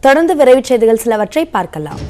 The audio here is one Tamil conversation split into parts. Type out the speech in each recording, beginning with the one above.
தொடர்ந்து விரைவுச் செய்திகள் சிலவற்றை பார்க்கலாம்.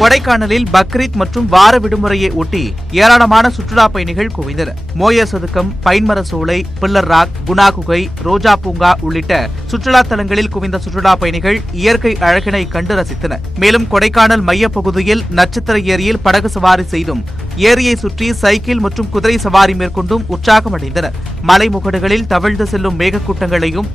கொடைக்கானலில் பக்ரீத் மற்றும் வார விடுமுறையை ஒட்டி ஏராளமான சுற்றுலா பயணிகள் குவிந்தனர். மோய சதுக்கம் பைன்மர சோலை பில்லர் ராக் குணா குகை ரோஜா பூங்கா உள்ளிட்ட சுற்றுலா தலங்களில் குவிந்த சுற்றுலா பயணிகள் இயற்கை அழகினை கண்டு ரசித்தனர். மேலும் கொடைக்கானல் மையப் பகுதியில் நட்சத்திர ஏரியில் படகு சவாரி செய்தும் ஏரியை சுற்றி சைக்கிள் மற்றும் குதிரை சவாரி மேற்கொண்டும் உற்சாகம் அடைந்தனர் மலைமுகடுகளில் தவிழ்ந்து செல்லும் மேகக்கூட்டங்களையும்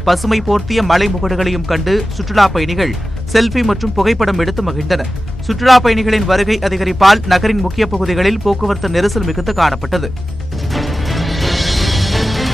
பசுமை போர்த்திய மலைமுகடுகளையும் கண்டு சுற்றுலா பயணிகள் செல்ஃபி மற்றும் புகைப்படம் எடுத்து மகிழ்ந்தனர். சுற்றுலா பயணிகளின் வருகை அதிகரிப்பால் நகரின் முக்கிய பகுதிகளில் போக்குவரத்து நெரிசல் மிகுந்து காணப்பட்டது.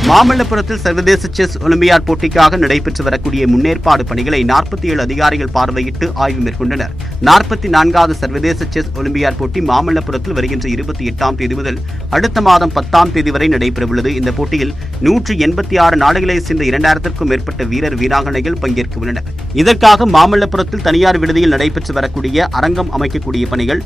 மாமல்லபுரத்தில் சர்வதேச செஸ் ஒலிம்பியாட் போட்டிக்காக நடைபெற்று வரக்கூடிய முன்னேற்பாடு பணிகளை நாற்பத்தி ஏழு அதிகாரிகள் பார்வையிட்டு ஆய்வு மேற்கொண்டனர். நாற்பத்தி நான்காவது சர்வதேச செஸ் ஒலிம்பியாட் போட்டி மாமல்லபுரத்தில் வருகின்ற இருபத்தி எட்டாம் தேதி முதல் அடுத்த மாதம் பத்தாம் தேதி வரை நடைபெறவுள்ளது. இந்த போட்டியில் நூற்றி எண்பத்தி ஆறு நாடுகளை சேர்ந்த இரண்டாயிரத்திற்கும் மேற்பட்ட வீரர் வீராங்கனைகள் பங்கேற்க உள்ளனர். இதற்காக மாமல்லபுரத்தில் தனியார் விடுதியில் நடைபெற்று வரக்கூடிய அரங்கம் அமைக்கக்கூடிய பணிகள்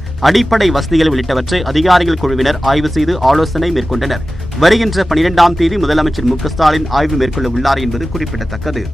அடிப்படை வசதிகள் உள்ளிட்டவற்றை அதிகாரிகள் குழுவினர் ஆய்வு செய்து ஆலோசனை மேற்கொண்டனர். வருகின்ற பனிரெண்டாம் தேதி முதலமைச்சர் மு க ஸ்டாலின் ஆய்வு மேற்கொள்ள உள்ளார் என்பது குறிப்பிடத்தக்கது.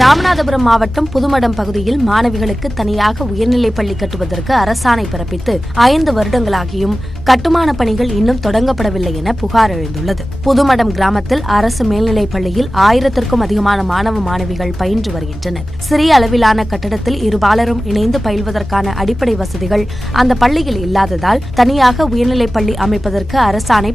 ராமநாதபுரம் மாவட்டம் புதுமடம் பகுதியில் மாணவிகளுக்கு தனியாக உயர்நிலைப் பள்ளி கட்டுவதற்கு அரசாணை பிறப்பித்து ஐந்து வருடங்களாகியும் கட்டுமான பணிகள் இன்னும் தொடங்கப்படவில்லை என புகார் எழுந்துள்ளது. புதுமடம் கிராமத்தில் அரசு மேல்நிலைப் பள்ளியில் ஆயிரத்திற்கும் அதிகமான மாணவ மாணவிகள் பயின்று வருகின்றனர். சிறிய அளவிலான கட்டடத்தில் இருபாலரும் இணைந்து பயில்வதற்கான அடிப்படை வசதிகள் அந்த பள்ளியில் இல்லாததால் தனியாக உயர்நிலைப் பள்ளி அமைப்பதற்கு அரசாணை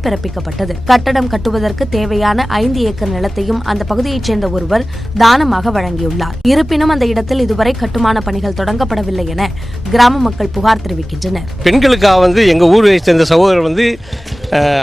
பிறப்பிக்கப்பட்டது. கட்டடம் கட்டுவதற்கு தேவையான ஐந்து ஏக்கர் நிலத்தையும் அந்த பகுதியைச் சேர்ந்த ஒருவர் தானமாக வழங்கியுள்ளார். இருப்பினும் அந்த இடத்தில் இதுவரை கட்டுமான பணிகள் தொடங்கப்படவில்லை என கிராம மக்கள் புகார் தெரிவிக்கின்றனர். பெண்களுக்காக வந்து எங்கள் ஊரை சேர்ந்த சகோதரர் வந்து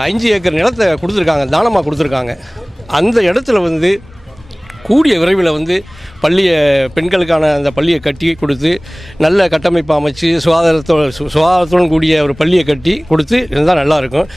அஞ்சு ஏக்கர் நிலத்தை கொடுத்துருக்காங்க தானமாக கொடுத்துருக்காங்க. அந்த இடத்துல வந்து கூடிய விரைவில் வந்து பள்ளியை பெண்களுக்கான அந்த பள்ளியை கட்டி கொடுத்து நல்ல கட்டமைப்பு அமைச்சு சுகாதாரத்தோட சு- சுகாதாரத்துடன் கூடிய ஒரு பள்ளியை கட்டி கொடுத்து இருந்தால் நல்லாயிருக்கும்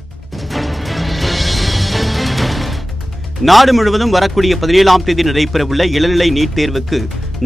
நாடு முழுவதும் வரக்கூடிய பதினேழாம் தேதி நடைபெறவுள்ள இளநிலை நீட் தேர்வுக்கு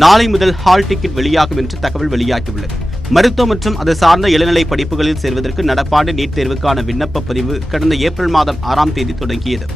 நாளை முதல் ஹால் டிக்கெட் வெளியாகும் என்று தகவல் வெளியாகியுள்ளது. மருத்துவம் மற்றும் அது சார்ந்த இளநிலை படிப்புகளில் சேர்வதற்கு நடப்பாண்டு நீட் தேர்வுக்கான விண்ணப்ப பதிவு கடந்த ஏப்ரல் மாதம் ஆறாம் தேதி தொடங்கியது.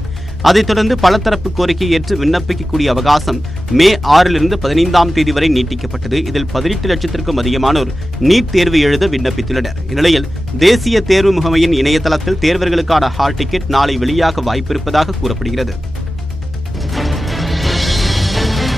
அதைத் தொடர்ந்து பலதரப்பு கோரிக்கை ஏற்று விண்ணப்பிக்கக்கூடிய அவகாசம் மே ஆறிலிருந்து பதினைந்தாம் தேதி வரை நீட்டிக்கப்பட்டது. இதில் பதினெட்டு லட்சத்திற்கும் அதிகமானோர் நீட் தேர்வு எழுத விண்ணப்பித்துள்ளனர். இந்நிலையில் தேசிய தேர்வு முகமையின் இணையதளத்தில் தேர்வர்களுக்கான ஹால் டிக்கெட் நாளை வெளியாக வாய்ப்பிருப்பதாக கூறப்படுகிறது.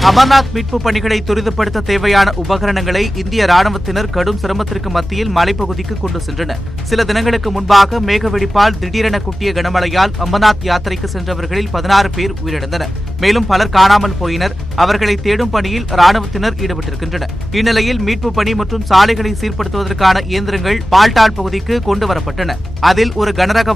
அமர்நாத் மீட்பு பணிகளை துரிதப்படுத்த தேவையான உபகரணங்களை இந்திய ராணுவத்தினர் கடும் சிரமத்திற்கு மத்தியில் மலைப்பகுதிக்கு கொண்டு சென்றனர். சில தினங்களுக்கு முன்பாக மேகவெடிப்பால் திடீரென குட்டிய கனமழையால் அமர்நாத் யாத்திரைக்கு சென்றவர்களில் பதினாறு பேர் உயிரிழந்தனர். மேலும் பலர் காணாமல் போயினர். அவர்களை தேடும் பணியில் ராணுவத்தினர் ஈடுபட்டிருக்கின்றனர். இந்நிலையில் மீட்பு பணி மற்றும் சாலைகளை சீர்படுத்துவதற்கான இயந்திரங்கள் பால்டால் பகுதிக்கு கொண்டு வரப்பட்டன. அதில் ஒரு கனரக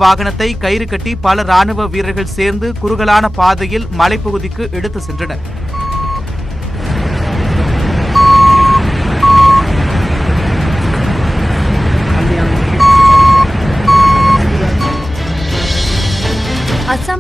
வாகனத்தை கயிறு கட்டி பல ராணுவ வீரர்கள் சேர்ந்து குறுகலான பாதையில் மலைப்பகுதிக்கு எடுத்து சென்றனர்.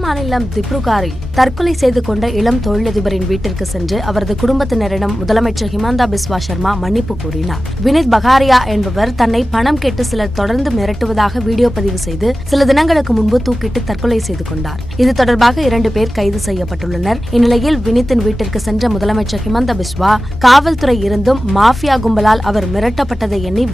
மாநிலம் திப்ருகாரில் தற்கொலை செய்து கொண்ட இளம் தொழிலதிபரின் வீட்டிற்கு சென்று அவரது குடும்பத்தினரிடம் முதலமைச்சர் ஹிமந்தா பிஸ்வா சர்மா மன்னிப்பு கூறினார். வினித் பகாரியா என்பவர் தன்னை பணம் கேட்டு சிலர் தொடர்ந்து மிரட்டுவதாக வீடியோ பதிவு செய்து சில தினங்களுக்கு முன்பு தூக்கிட்டு தற்கொலை செய்து கொண்டார். இது தொடர்பாக இரண்டு பேர் கைது செய்யப்பட்டுள்ளனர். இந்நிலையில் வினித்தின் வீட்டிற்கு சென்ற முதலமைச்சர் ஹிமந்த பிஸ்வா காவல்துறை இருந்தும் மாஃபியா கும்பலால் அவர் மிரட்டப்பட்டதை எண்ணி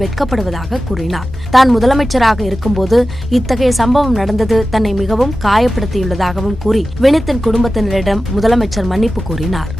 வெட்கப்படுவதாக கூறினார். தான் முதலமைச்சராக இருக்கும்போது இத்தகைய சம்பவம் நடந்தது தன்னை மிகவும் காயப்படுத்தியுள்ளதாகவும் கூறி வினித்தின் குடும்பத்தினரிடம் முதலமைச்சர் மன்னிப்பு கூறினார்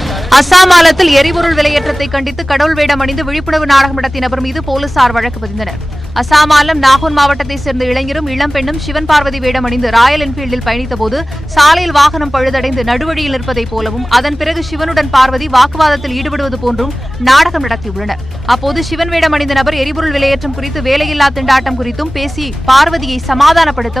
அசாம் மாநிலத்தில் எரிபொருள் விலையேற்றத்தை கண்டித்து கடவுள் வேடம் அணிந்து விழிப்புணர்வு நாடகம் நடத்திய நபர் மீது போலீசார் வழக்கு பதிந்தனர். அசாம் மாநிலம் நாகூர் மாவட்டத்தைச் சேர்ந்த இளைஞரும் இளம் பெண்ணும் சிவன் பார்வதி வேடம் அணிந்து ராயல் என்ஃபீல்டில் பயணித்தபோது சாலையில் வாகனம் பழுதடைந்து நடுவழியில் நிற்பதைப் போலவும் அதன் பிறகு சிவனுடன் பார்வதி வாக்குவாதத்தில் ஈடுபடுவது போன்றும் நாடகம் நடத்தியுள்ளனர். அப்போது சிவன் வேடம் அணிந்த நபர் எரிபொருள் விலையேற்றம் குறித்து வேலையில்லா திண்டாட்டம் குறித்தும் பேசி பார்வதியை சமாதானப்படுத்த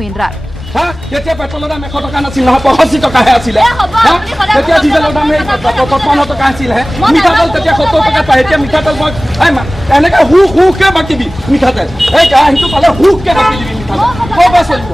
முயன்றார். হা তেতিয়া পেট্ৰলৰ দাম এশ টকা নাছিল নহয় পঁচাশী টকাহে আছিলে হা তেতিয়া ডিজেলৰ দাম এই পঁচপন্ন টকা আছিলেহে মিঠাতেল তেতিয়া সত্তৰ টকাত পায় এতিয়া মিঠাতেল মই এই মা- এনেকে হু হুকে বাকি মিঠাতেল এই কেৰাহীটো পালে হুকে বাকি দিবি মিঠাতেল ক'ৰ পৰা চলিব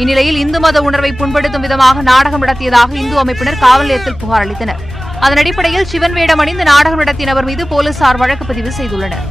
இந்நிலையில் இந்து மத உணர்வை புண்படுத்தும் விதமாக நாடகம் நடத்தியதாக இந்து அமைப்பினர் காவல் நிலையத்தில் புகார் அளித்தனர் அதன் அடிப்படையில் சிவன் வேடம் அணிந்து நாடகம் நடத்திய நபர் மீது போலீசார் வழக்கு பதிவு செய்துள்ளனர்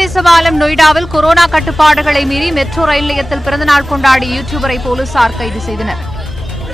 உத்தரப்பிரதேச தேசபாலம் நொய்டாவில் கொரோனா கட்டுப்பாடுகளை மீறி மெட்ரோ ரயில் நிலையத்தில் பிறந்தநாள் கொண்டாடிய யூடியூபரை போலீசார் கைது செய்தனர்.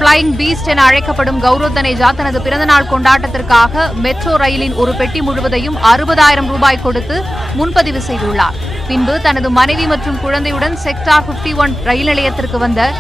பிளைங் பீஸ்ட் என அழைக்கப்படும் கௌரவ் தனேஜா தனது பிறந்தநாள் கொண்டாட்டத்திற்காக மெட்ரோ ரயிலின் ஒரு பெட்டி முழுவதையும் அறுபதாயிரம் ரூபாய் கொடுத்து முன்பதிவு செய்துள்ளார். பின்பு தனது மனைவி மற்றும் குழந்தையுடன் செக்டார் 51 ஒன் ரயில் நிலையத்திற்கு வந்த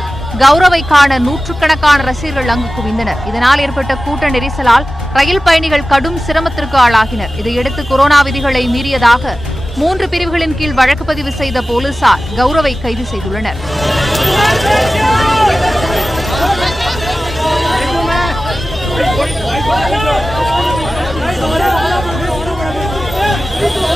கௌரவை காண நூற்றுக்கணக்கான ரசிகர்கள் அங்கு குவிந்தனர். இதனால் ஏற்பட்ட கூட்ட நெரிசலால் ரயில் பயணிகள் கடும் சிரமத்திற்கு ஆளாகினர். இதையடுத்து கொரோனா விதிகளை மீறியதாக மூன்று பிரிவுகளின் கீழ் வழக்கு பதிவு செய்த போலீசார் கௌரவை கைது செய்துள்ளனர்.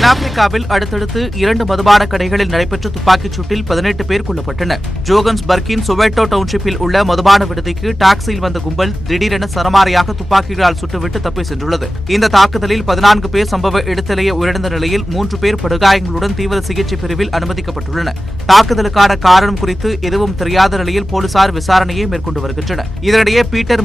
தென்னாப்பிரிக்காவில் அடுத்தடுத்து இரண்டு மதுபான கடைகளில் நடைபெற்ற துப்பாக்கிச் சூட்டில் பதினெட்டு பேர் கொல்லப்பட்டனர். ஜோகன்ஸ்பர்க்கின் சுவேட்டோ டவுன்ஷிப்பில் உள்ள மதுபான விடுதிக்கு டாக்ஸியில் வந்த கும்பல் திடீரென சரமாரியாக துப்பாக்கிகளால் சுட்டுவிட்டு தப்பி சென்றுள்ளது. இந்த தாக்குதலில் பதினான்கு பேர் சம்பவ இடத்திலேயே உயிரிழந்த நிலையில் மூன்று பேர் படுகாயங்களுடன் தீவிர சிகிச்சை பிரிவில் அனுமதிக்கப்பட்டுள்ளனர். தாக்குதலுக்கான காரணம் குறித்து எதுவும் தெரியாத நிலையில் போலீசார் விசாரணையை மேற்கொண்டு வருகின்றனர். இதனிடையே பீட்டர்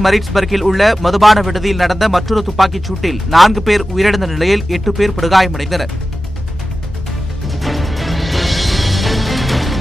மரிட்ஸ்பர்கில் உள்ள மதுபான விடுதியில் நடந்த மற்றொரு துப்பாக்கிச் சூட்டில் நான்கு பேர் உயிரிழந்த நிலையில் எட்டு பேர் படுகாயமடைந்தனர்.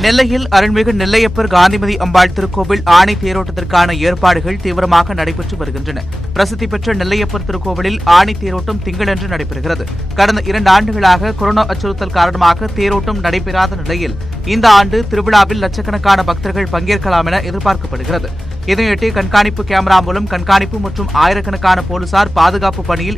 நெல்லையில் அருள்மிகு நெல்லையப்பர் காந்திமதி அம்பாள் திருக்கோவில் ஆணை தேரோட்டத்திற்கான ஏற்பாடுகள் தீவிரமாக நடைபெற்று வருகின்றன. பிரசித்தி பெற்ற நெல்லையப்பர் திருக்கோவிலில் ஆணை தேரோட்டம் திங்களன்று நடைபெறுகிறது. கடந்த இரண்டு ஆண்டுகளாக கொரோனா அச்சுறுத்தல் காரணமாக தேரோட்டம் நடைபெறாத நிலையில் இந்த ஆண்டு திருவிழாவில் லட்சக்கணக்கான பக்தர்கள் பங்கேற்கலாம் என எதிர்பார்க்கப்படுகிறது. இதையொட்டி கண்காணிப்பு கேமரா மூலம் கண்காணிப்பு மற்றும் ஆயிரக்கணக்கான போலீசார் பாதுகாப்பு பணியில்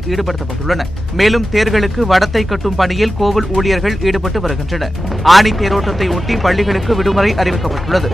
ஈடுபடுத்தப்பட்டுள்ளனர். மேலும் தேர்களுக்கு வடத்தை கட்டும் பணியில் கோவில் ஊழியர்கள் ஈடுபட்டு வருகின்றனர். ஆணி தேரோட்டத்தை ஒட்டி பள்ளிகளுக்கு விடுமுறை அறிவிக்கப்பட்டுள்ளது.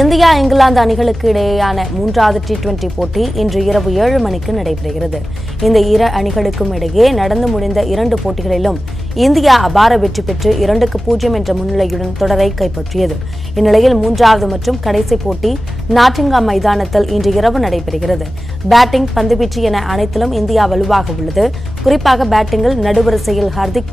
இந்தியா இங்கிலாந்து அணிகளுக்கு இடையேயான மூன்றாவது டி டுவெண்டி போட்டி இன்று இரவு ஏழு மணிக்கு நடைபெறுகிறது. இந்த இரு அணிகளுக்கும் இடையே நடந்து முடிந்த இரண்டு போட்டிகளிலும் இந்தியா அபார வெற்றி பெற்று இரண்டுக்கு பூஜ்ஜியம் என்ற முன்னிலையுடன் தொடரை கைப்பற்றியது. இந்நிலையில் மூன்றாவது மற்றும் கடைசி போட்டி நாட்டிங்காம் மைதானத்தில் இன்று இரவு நடைபெறுகிறது. பேட்டிங் பந்துவீச்சு என அனைத்திலும் இந்தியா வலுவாக உள்ளது. குறிப்பாக பேட்டிங்கில் நடுவரிசையில் ஹர்திக்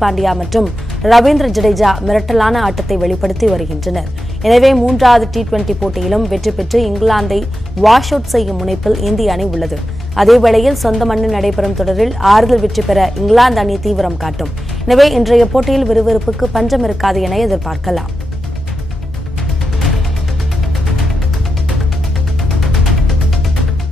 பாண்டியா மற்றும் ரவீந்திர ஜடேஜா மிரட்டலான ஆட்டத்தை வெளிப்படுத்தி வருகின்றனர். எனவே மூன்றாவது டி டுவெண்டி போட்டியிலும் வெற்றி பெற்று இங்கிலாந்தை வாஷ் அவுட் செய்யும் முனைப்பில் இந்திய அணி உள்ளது. அதேவேளையில் சொந்த மண்ணில் நடைபெறும் தொடரில் ஆறுதல் வெற்றி பெற இங்கிலாந்து அணி தீவிரம் காட்டும். எனவே இன்றைய போட்டியில் விறுவிறுப்புக்கு பஞ்சம் இருக்காது என எதிர்பார்க்கலாம்.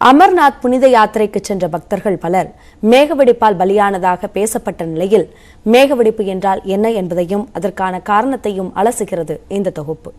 அமர்நாத் புனித யாத்திரைக்கு சென்ற பக்தர்கள் பலர் மேகவெடிப்பால் பலியானதாக பேசப்பட்ட நிலையில் மேகவெடிப்பு என்றால் என்ன என்பதையும் அதற்கான காரணத்தையும் அலசுகிறது இந்த தொகுப்பு.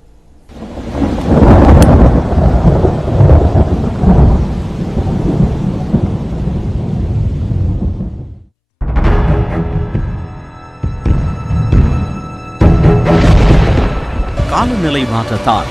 காலநிலை மாற்றத்தால்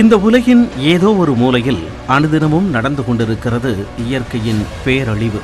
இந்த உலகின் ஏதோ ஒரு மூலையில் அனுதினமும் நடந்து கொண்டிருக்கிறது இயற்கையின் பேரழிவு.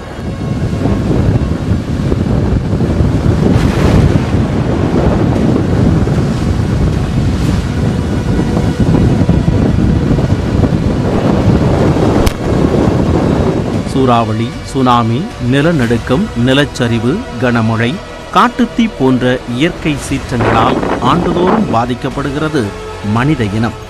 சூறாவளி சுனாமி நிலநடுக்கம் நிலச்சரிவு கனமழை காட்டுத்தீ போன்ற இயற்கை சீற்றங்களால் ஆண்டுதோறும் பாதிக்கப்படுகிறது மனித இனம்.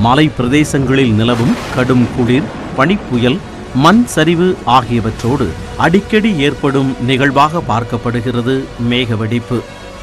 மலை பிரதேசங்களில் நிலவும் கடும் குளிர் பனிப்புயல் மண் சரிவு ஆகியவற்றோடு அடிக்கடி ஏற்படும் நிகழ்வாக பார்க்கப்படுகிறது மேகவெடிப்பு.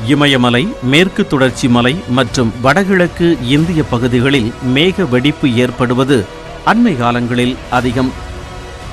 இமயமலை மேற்கு தொடர்ச்சி மலை மற்றும் வடகிழக்கு இந்திய பகுதிகளில் மேக வெடிப்பு ஏற்படுவது அண்மை காலங்களில் அதிகம்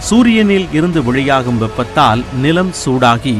சூரியனில் இருந்து வெளியாகும் வெப்பத்தால் நிலம் சூடாகி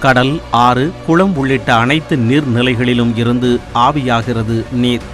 கடல் ஆறு குளம் உள்ளிட்ட அனைத்து நீர்நிலைகளிலும் இருந்து ஆவியாகிறது நீர்.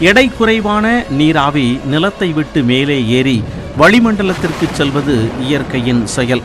எடை குறைவான நீராவி நிலத்தை விட்டு மேலே ஏறி வளிமண்டலத்திற்கு செல்வது இயற்கையின் செயல்.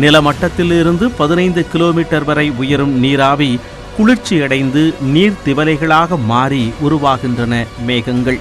நிலமட்டத்திலிருந்து பதினைந்து கிலோமீட்டர் வரை உயரும் நீராவி குளிர்ச்சியடைந்து நீர் திவலைகளாக மாறி உருவாகின்றன மேகங்கள்.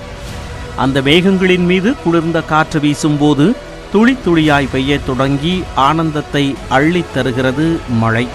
அந்த மேகங்களின் மீது குளிர்ந்த காற்று வீசும்போது துளி துளியாய் பெய்ய தொடங்கி ஆனந்தத்தை அள்ளித் தருகிறது மழை.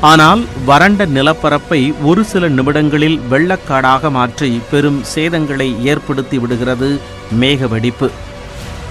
ஆனால் வறண்ட நிலப்பரப்பை ஒரு சில நிமிடங்களில் வெள்ளக்காடாக மாற்றி பெரும் சேதங்களை ஏற்படுத்தி விடுகிறது மேகவெடிப்பு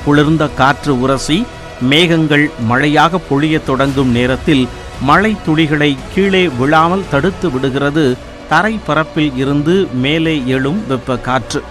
குளிர்ந்த காற்று உரசி மேகங்கள் மழையாக பொழியத் தொடங்கும் நேரத்தில் மழை துளிகளை கீழே விழாமல் தடுத்து விடுகிறது தரை பரப்பில் இருந்து மேலே எழும் வெப்ப காற்று.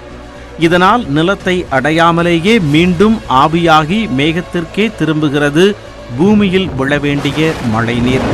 இதனால் நிலத்தை அடையாமலேயே மீண்டும் ஆவியாகி மேகத்திற்கே திரும்புகிறது பூமியில் விழ வேண்டிய மழைநீர்.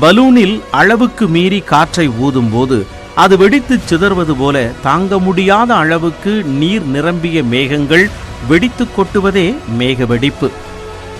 பலூனில் அளவுக்கு மீறி காற்றை ஊதும்போது அது வெடித்துச் சிதறுவது போல தாங்க முடியாத அளவுக்கு நீர் நிரம்பிய மேகங்கள் வெடித்துக் கொட்டுவதே மேக வெடிப்பு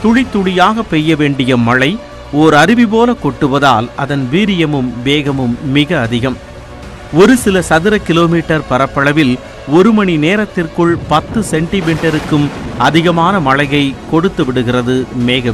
துளி துளியாக பெய்ய வேண்டிய மழை ஓர் அருவி போல கொட்டுவதால் அதன் வீரியமும் வேகமும் மிக அதிகம். ஒரு சில சதுர கிலோமீட்டர் பரப்பளவில் ஒரு மணி நேரத்திற்குள் பத்து சென்டிமீட்டருக்கும் அதிகமான மழையை கொடுத்து விடுகிறது மேக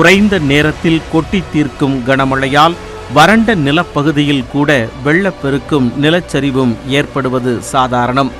குறைந்த நேரத்தில் கொட்டி தீர்க்கும் கனமழையால் வறண்ட நிலப்பகுதியில் கூட வெள்ளப்பெருக்கும் நிலச்சரிவும் ஏற்படுவது சாதாரணம்.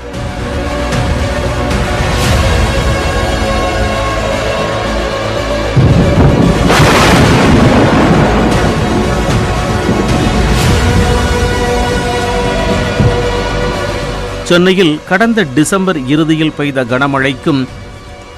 சென்னையில் கடந்த டிசம்பர் இறுதியில் பெய்த கனமழைக்கும்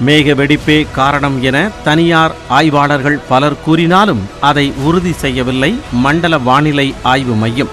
மேக வெடிப்பே காரணம் என தனியார் ஆய்வாளர்கள் பலர் கூறினாலும் அதை உறுதி செய்யவில்லை மண்டல வானிலை ஆய்வு மையம்.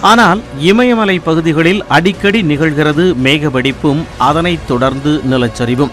ஆனால் இமயமலை பகுதிகளில் அடிக்கடி நிகழ்கிறது மேக வெடிப்பும் அதனைத் தொடர்ந்து நிலச்சரிவும்.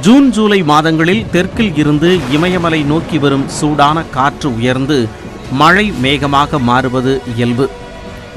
ஜூன் ஜூலை மாதங்களில் தெற்கில் இருந்து இமயமலை நோக்கி வரும் சூடான காற்று உயர்ந்து மழை மேகமாக மாறுவது இயல்பு.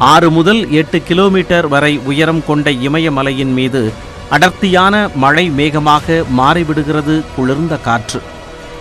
ஆறு முதல் எட்டு கிலோமீட்டர் வரை உயரம் கொண்ட இமயமலையின் மீது அடர்த்தியான மழை மேகமாக மாறிவிடுகிறது குளிர்ந்த காற்று.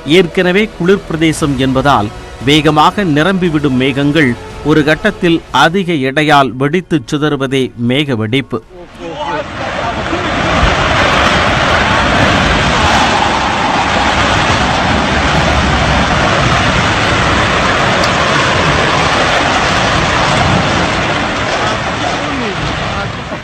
ஏற்கனவே குளிர் பிரதேசம் என்பதால் வேகமாக நிரம்பிவிடும் மேகங்கள் ஒரு கட்டத்தில் அதிக எடையால் வெடித்துச் சிதறுவதே மேக வெடிப்பு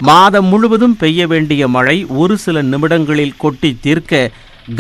மாதம் முழுவதும் பெய்ய வேண்டிய மழை ஒரு சில நிமிடங்களில் கொட்டி தீர்க்க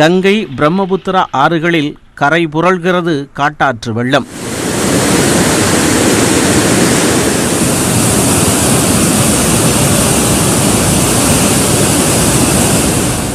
கங்கை பிரம்மபுத்திரா ஆறுகளில் கரை புரள்கிறது காட்டாற்று வெள்ளம்.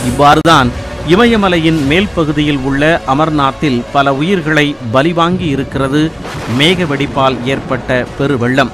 இவ்வாறுதான் இமயமலையின் மேல் பகுதியில் உள்ள அமர்நாத்தில் பல உயிர்களை பலிவாங்கி இருக்கிறது. மேக வெடிப்பால் ஏற்பட்ட பெருவெள்ளம்.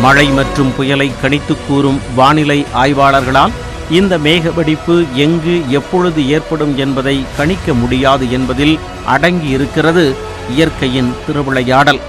மழை மற்றும் புயலை கணித்துக் கூறும் வானிலை ஆய்வாளர்களால் இந்த மேகவெடிப்பு எங்கு எப்பொழுது ஏற்படும் என்பதை கணிக்க முடியாது என்பதில் அடங்கி இருக்கிறது இயற்கையின் திருவிளையாடல்.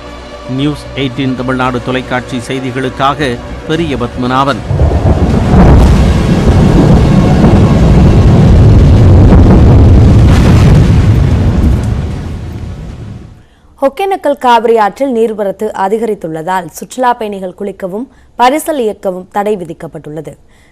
நியூஸ் எயிட்டீன் தமிழ்நாடு தொலைக்காட்சி செய்திகளுக்காக பெரிய பத்மநாபன் ஒகேனக்கல் காவிரி ஆற்றில் நீர்வரத்து அதிகரித்துள்ளதால் சுற்றுலா பயணிகள் குளிக்கவும் பரிசல் இயக்கவும் தடை விதிக்கப்பட்டுள்ளது.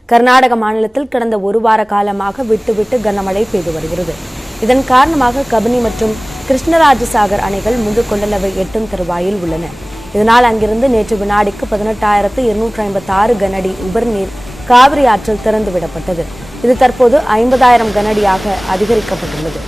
கர்நாடக மாநிலத்தில் கடந்த ஒரு வார காலமாக விட்டுவிட்டு கனமழை பெய்து வருகிறது. இதன் காரணமாக கபினி மற்றும் கிருஷ்ணராஜசாகர் அணைகள் முழு கொள்ளளவை எட்டும் தருவாயில் உள்ளன. இதனால் அங்கிருந்து நேற்று வினாடிக்கு பதினெட்டாயிரத்து இருநூற்றி ஐம்பத்தி ஆறு கனடி உபர்நீர் காவிரி ஆற்றில் திறந்து விடப்பட்டது இது தற்போது ஐம்பதாயிரம் கனடியாக அதிகரிக்கப்பட்டுள்ளது.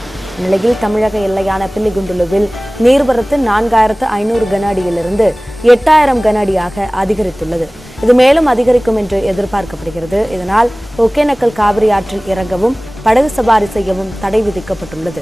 நிலையில் தமிழக எல்லையான பில்லிகுண்டுலுவில் நீர்வரத்து நான்காயிரத்து ஐநூறு கன அடியிலிருந்து எட்டாயிரம் கன அடியாக அதிகரித்துள்ளது. இது மேலும் அதிகரிக்கும் என்று எதிர்பார்க்கப்படுகிறது. இதனால் ஒகேனக்கல் காவிரி ஆற்றில் இறங்கவும் படகு சவாரி செய்யவும் தடை விதிக்கப்பட்டுள்ளது.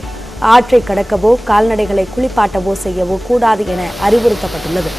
ஆற்றை கடக்கவோ கால்நடைகளை குளிப்பாட்டவோ செய்யவோ கூடாது என அறிவுறுத்தப்பட்டுள்ளது.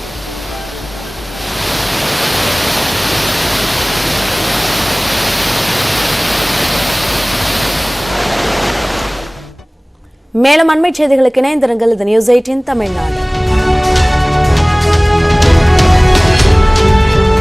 மேலும் அண்மை செய்திகளுக்கு இணைந்திருங்கள். இது நியூஸ் எயிட்டின் தமிழ்நாடு.